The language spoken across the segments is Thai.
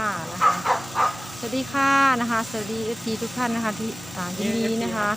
ค่ะนะคะสวัสดีค่ะนะคะสวัสดีเอฟซีทุกท่านนะคะที่อ่ายินดีนะคะ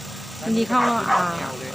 ยินดีเข้ามาอ่า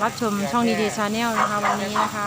รับชมช่องดีเดย์ชาแนลนะคะวันนี้นะคะ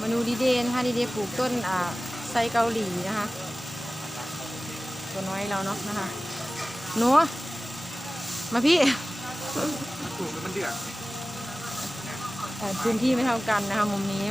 มาดูดีเดย์นะคะดีเดย์ปลูกต้นอ่าไซเกาหลีนะคะตัวน้อยเราเนาะนะคะหนูมาพี่ปลูกแล้วมันเดือดเอ่อพื้นที่ไม่เท่ากันนะคะมุมนี้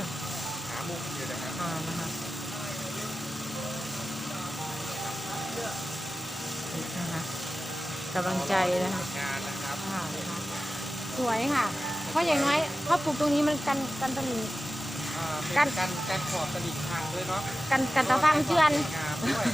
หามุมอยู่นะครับ อ่านะคะ นี่นะคะกำลังใจนะคะงานนะครับค่ะนะคะสวยค่ะ เพราะอย่างน้อยถ้าปลูกตรงนี้มันกันกันตะลิง อ่าเป็นกันการการขอบตลิ่งทางด้วยเนาะกันกันตะฟังเจือนงามด้วย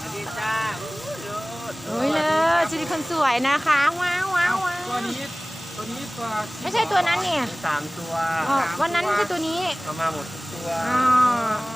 สวัสดีจ้าโอ้ยเลยชุดคนสวยนะคะว้าวว้าวว้าวตัวนี้ตัวนี้ตัวไม่ใช่ตัวนั้นเนี่ยสามตัวอ๋อวันนั้นไม่ใช่ตัวนี้เอามาหมดทุกตัว อ๋อ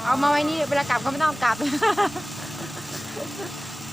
เอามาไว้นี่เวลากลับก็ไม่ต้องกลับ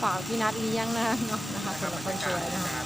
ฝากพี่นัทเลี้ยงนะคะเนาะนะคะสำหรับคนสวยนะคะ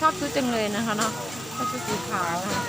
ชอบชุดจังเลยนะคะเนาะชอบชุดสีขาวนะคะ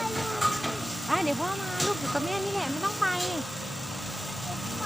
อะเดี๋ยวพ่อมาลูกอยู่กับแม่นี่แหละไม่ต้องไป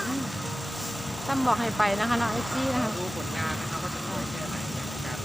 อืมตั้มบอกให้ไปนะคะเนาะเอฟซีนะคะดูผลงานนะครับว่าจะสวยแค่ไหนนะครับ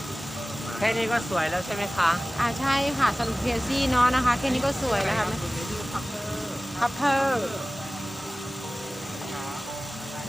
แค่นี้ก็สวยแล้วใช่ไหมคะอ่าใช่ค่ะสำหรับเพียซี่เนาะนะคะแค่นี้ก็สวยแล้วค่ะตัวนี้คือพับเตอร์คัพเพอร์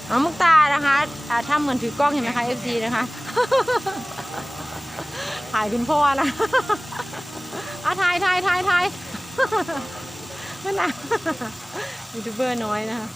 น้องมุกตานะคะอ่าทำเหมือนถือกล้องเห็นไหมคะเอฟซีนะคะถ่ายคุณพ่อนะอะถ่ายถ่ายถ่ายถ่ายนั่นนะยูทูบเบอร์น้อยนะคะ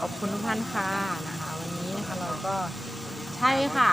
ขอบคุณทุกท่านค่ะนะคะ วันนี้นะคะเราก็ใช่ค่ะ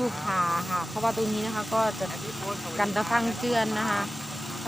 ลูกค้าค่ะเพราะว่าตรงนี้นะคะก็จะกันตะฟังเจือนนะคะ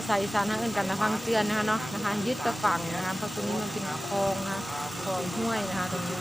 าษาอีสานทางอื่นกันตะฟังเจือนนะคะเนาะนะคะยึดตะฟังนะคะเพราะตรงนี้มันเป็นคลองนะคะคลองห้วยนะคะตรงนี้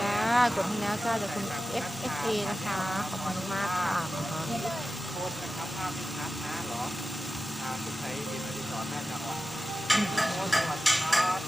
จ้ากดให้แล้วจ้าจากคุณ F S A นะคะขอบคุณมากค่ะโพสต์นะครับภาพที่ชัดนะหรออ่าสุดท้ายเอ็นอดิสรน่าจะออนโอ้สวัสดีครับ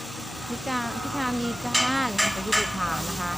พี่จาพี่ชามีจ้านะคะไปที่บุพานะคะ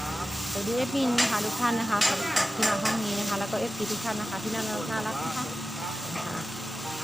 สวัสดีเอฟมินนะคะทุกท่านนะคะสำหรับที่มาห้องนี้นะคะ แล้วก็เอฟซีทุกท่านนะคะที่น่ารักน่ารักนะคะ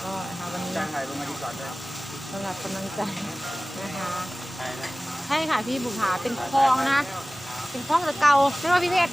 ก็นะคะวันนี้จ้างถ่ายลงอดิสรด้วยสำหรับกำลังใจนะคะ ใช่แล้วใช่ค่ะพี่บุภาเป็นคลองนะ เป็นคลองตะเกาใช่ไหมพี่เพชร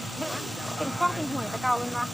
เป็นคลองเป็นห่วยตะเกาเป็นปะ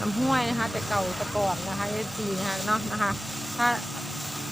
น้ำห้วยนะคะ แต่เก่าแตะก่อนนะคะเอฟซีนะคะเนาะนะคะ ถ้า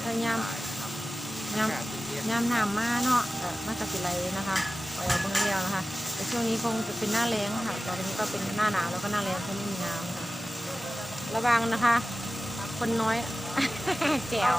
ถ้ายามยามยามหนามมาเนาะแต่มาจากสิไรนะคะไปเอาเบื้องเดียวนะคะแต่ช่วงนี้คงจะเป็นหน้าแล้งค่ะตอนนี้ก็เป็นหน้าหนาวแล้วก็หน้าแล้งเขาไม่มีน้ำค่ะ ระวังนะคะ คนน้อยแจ๋ว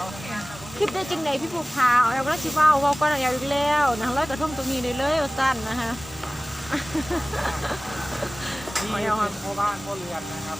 คิดได้จริงไหนพี่ภูพาเอาแล้วก็ชิว่าเว่าก็เอาอีกแล้วนะร้อยกระทงตรงนี้เลยเลยเอาสั้นนะคะที่เป็นพ่อบ้านพ่อเรือนนะครับ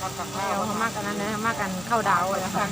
ก็ตักข้าเอาวเขามากกันนั้นนะมากกันเข้าดาวเลยค่ะ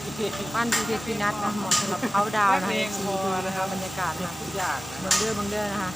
บ้านพีเพชรพีนัทนะเหมาะสำหรับเข้าดาวนะคะซีดูนะคะบรรยากาศนะคะทุกอย่างนะเบังเด้อเบังเด้อนะคะ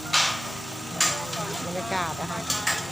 บรรยากาศนะคะโดย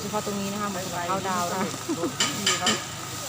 เฉพาะตรงนี้นะคะเหมือนกับเข้าดาวนะคะโดนที่ครับ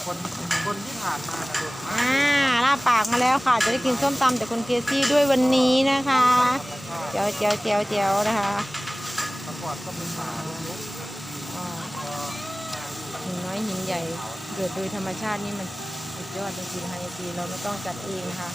คนคนที่ผ่านมานะโดนมากอ่าลาบปากมาแล้วค่ะ จะได้กินส้มตำจากคุณเคซี่ด้วยวันนี้นะคะเจียวเจียวเจียวเจียวนะคะสปอร์ตก็เป็นป่าลุกอ่าหินน้อยหินใหญ่เกิดโดยธรรมชาตินี่มันสุดยอดจริงๆนะคะซีเราไม่ต้องจัดเองนะคะ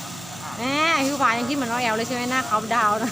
แหมพี่ผายังคิดเหมือนน้องแอลเลยใช่ไหมหน้าเขาดาวนะ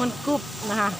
มันกรุบนะคะ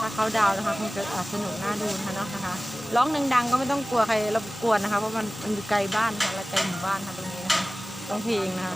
ถ้าเขาดาวนะคะคงจะอะสนุกน่าดูนะคะเนาะนะคะร้องดังๆก็ไม่ต้องกลัวใครรบกวนนะคะเพราะมันมันอยู่ไกลบ้านนะคะและไกลหมู่บ้านค่ะตรงนี้นะคะต้องเพลงนะคะ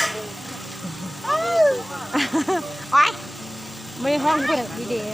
โอ๊ยไม่ห้องเพื่อนดีเดย์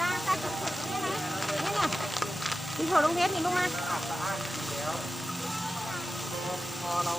น่าจะนี่นะนี่นะพี่โถลงเพชรนี่ลูกมาพอเรา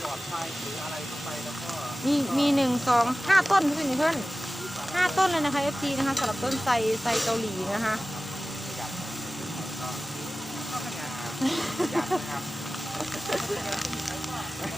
หยอดไฟหรืออะไรเข้าไปแล้วก็มีมีหนึ่งสองห้าต้นเพื่อนเพื่อน ห้าต้นเลยนะคะ FT นะคะสำหรับต้นไทรไทรเกาหลีนะคะ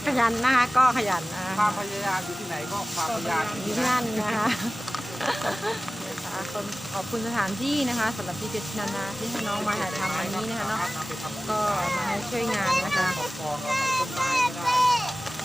ขยันนะคะก็ขยันนะความพยายามอยู่ที่ไหนก็ความพยายามอยู่ที่นั่นนะคะขอบคุณสถานที่นะคะสำหรับที่เจษนานาที่ให้น้องมาถ่ายทำวันนี้นะคะเนาะก็มาให้ช่วยงานนะคะ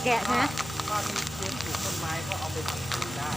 แกะนะ ถ้ามีเชื้อปลูกต้นไม้ก็เอาไปทำปุ๋ยได้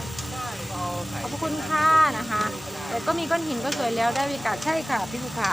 ก็เอาใส่ขอบพระคุณค่ะนะคะ แต่ก็มีก้อนหินก็สวยแล้วได้บรรยากาศใช่ค่ะพี่ภูขา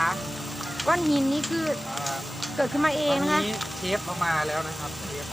ก้อนหินนี่คืออ่าเกิดขึ้นมาเอตงอนนะคะนี้เชฟเรามาแล้วนะครับเชฟ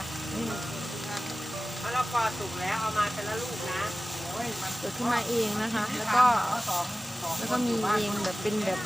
ฮัลโหละกอสุกแล้วเอามาแต่ละลูกนะโอ้ยมันเกิดขึ้นมาเองนะคะ แล้วก็ สองสองแล้วก็มีเองแบบเป็นแบบ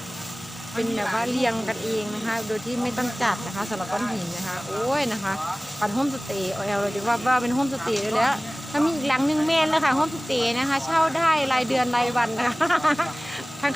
เป็นแบบว่าเรียงกันเองนะคะ โดยที่ไม่ต้องจัดนะคะสำหรับก้อนหินนะคะ โอ้ยนะคะปันโฮมสเตย์เอาเราดีว่าว่าเป็นโฮมสเตย์เลยแล้วถ้ามีอีกหลังหนึ่งเมนแล้วค่ะโฮมสเตย์นะคะ เช่าได้รายเดือนรายวันนะคะ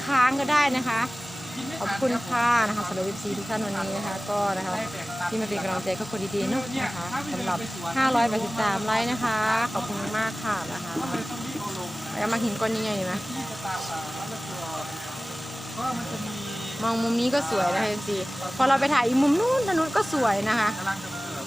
ค้างก็ได้นะคะขอบคุณค่ะนะคะสำหรับเอฟซีทุกท่านวันนี้นะคะ ก็นะคะที่มาเป็นกำลังใจก็คนดีๆเนาะนะคะสำหรับ 583ไลค์นะคะ ขอบคุณมากค่ะนะคะแล้วมาหินก้อนนี้ไงเห็นไหมที่จะก็มันจะมี มองมุมนี้ก็สวยนะคะเอฟซีพอเราไปถ่ายอีกมุมนู้นทางนู้นก็สวยนะคะกำลังเกิด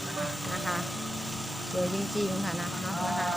นะคะสวยจริงๆค่ะนะนะคะ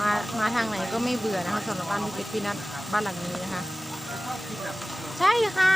มามาทางไหนก็ไม่เบื่อนะคะสำหรับบ้านพี่เป็ดพี่นัทบ้านหลังนี้นะคะ ใช่ค่ะ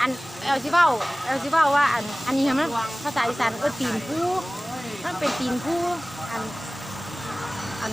อันเอลซิเบ้าเอลซิเบ้าว่าอันอันนี้มันภาษาอีสานเออตีนผู้มันเป็นตีนผู้อันอัน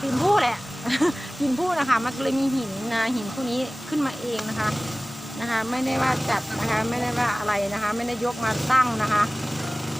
ตีนผู้แหละตีนผู้นะคะ มันเลยมีหินนะหินผู้นี้ขึ้นมาเองนะคะ นะคะ ไม่ได้ว่าจัดนะคะ ไม่ได้ว่าอะไรนะคะ ไม่ได้ยกมาตั้งนะคะ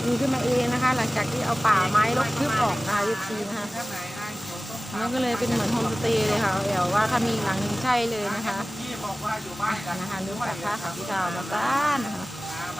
มีขึ้นมาเองนะคะ หลังจากที่เอาป่าไม้รกทึบออกนะคะยุทีนะคะแค่ไหนนายเขาต้องมันก็เลยเป็นเหมือนโฮมสเตย์เลยค่ะแอลว่าถ้ามีหลังนึงใช่เลยนะคะที่บอกว่าอยู่บ้านกันนะคะรู้จักค่าขับพี่ดาวมาบ้านนะคะ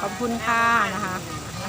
ขอบคุณค่ะนะคะ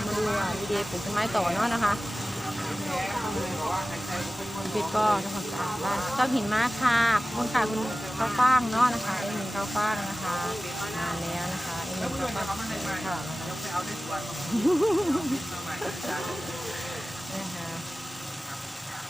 มาดูวิดีโอปลูกต้นไม้ต่อเนาะนะคะ พี่ปิดก็ทำความสะอาดบ้านชอบหินมาค่ะขอบคุณค่ะคุณข้าวฟ่างเนาะนะคะเอ็มหนึ่งข้าวฟ่างนะคะนานแล้วนะคะเอ็มหนึ่งข้าวฟ่างค่ะนะคะ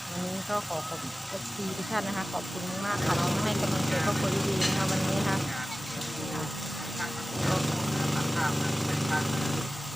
วันนี้ก็ขอขอบคุณเอฟซีทุกท่านนะคะ ขอบคุณมากๆค่ะเรามาให้กำลังใจครอบครัวดีๆนะคะวันนี้นะคะ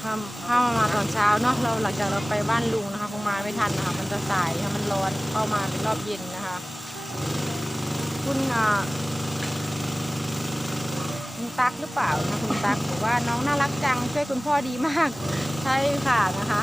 ถ้าถ้ามาตอนเช้าเนาะเราหลังจากเราไปบ้านลุงนะคะคงมาไม่ทันนะคะมันจะสายค่ะมันร้อนเข้ามาเป็นรอบเย็นนะคะ คุณอ่าคุณตั๊กหรือเปล่านะคุณตั๊กบอกว่าน้องน่ารักจังช่วยคุณพ่อดีมาก ใช่ค่ะนะคะ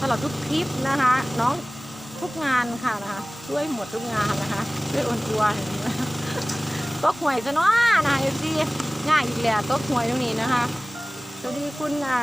ตลอดทุกคลิปนะคะ น้องทุกงานค่ะนะคะช่วยหมดทุกงานนะคะช่วยโอนตัวเห็นไหมตกหวยซะเนาะนะคะเอฟซีง่ายอีกแล้วตกหวยตรงนี้นะคะ วัสดีคุณอ่า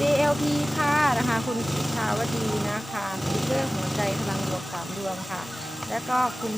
JLP ค่ะนะคะ คุณสุชาวดีนะคะสติ๊กเกอร์หัวใจพลังบวกสามดวงค่ะ แล้วก็คุณ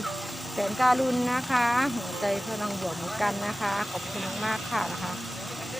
แสนการุณนะคะ หัวใจพลังบวกเหมือนกันนะคะ ขอบคุณมากค่ะนะคะ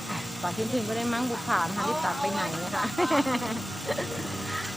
อะก่อนที่ถึงก็ได้มั้งบุกผ่านนะคะรีบตัดไปไหนนะคะ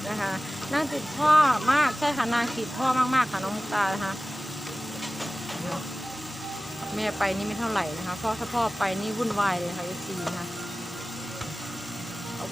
นะคะนางติดพ่อมากใช่ค่ะนางติดพ่อมากๆค่ะน้องมุกตานะคะแม่ไปนี่ไม่เท่าไหร่นะคะเพราะถ้าพ่อไปนี่วุ่นวายเลยค่ะเอฟซีนะคะ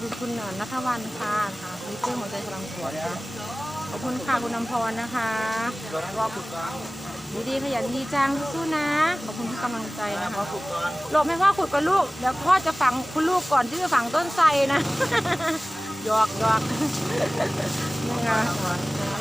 คุณคุณนัทวันค่ะนะคะมีเพื่อนหัวใจพลังสวนนะคะขอบคุณค่ะคุณนำพรนะคะรถว่าขุดก่อนดีดีขยันดีจังสู้ๆนะ ขอบคุณทุกกำลังใจนะคะขุดก่อนหลบให้พ่อขุดกับลูกเดี๋ยวพ่อจะฝังคุณลูกก่อนที่จะฝังต้นไทรนะหยอกหยอกนะคะ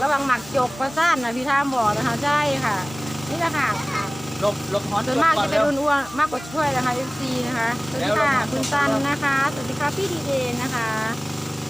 ระวังหมักจกประสานนะพี่ท่ามบอกนะคะใช่ค่ะ นี่แหละค่ะ ลบลบฮอนส่วนมากจะเป็นรุ่นอ้วนมากกว่าช่วยนะคะ FC นะคะสวัสดีค่ะคุณตันนะคะสวัสดีค่ะพี่ดีเดนนะคะ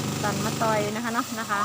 คุณตันมาต่อยนะคะเนาะนะคะ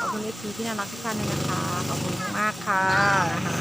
ขอบคุณ FC ที่น่ารักทุกท่านเลยนะคะขอบคุณมากค่ะนะคะ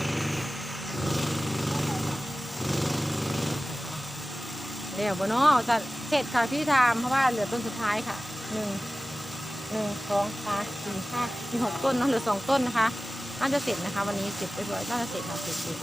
เดี๋ยวบเนาะจะเสร็จค่ะพี่ทามเพราะว่าเหลือต้นสุดท้ายค่ะหนึ่งหนึ่งสองสามสี่ห้ามีหกต้นเนาะเหลือสองต้นนะคะ น่าจะเสร็จนะคะ วันนี้เสร็จไปด้วยน่าจะเสร็จค่ะเสร็จเสร็จ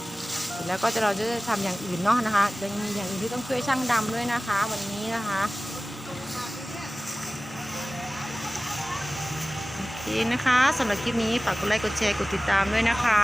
แล้วก็จะเราจะได้ทำอย่างอื่นเนาะนะคะยังมีอย่างอื่นที่ต้องช่วยช่างดำด้วยนะคะ วันนี้นะคะโอเคนะคะสำหรับคลิปนี้ฝากกดไลค์กดแชร์กดติดตามด้วยนะคะ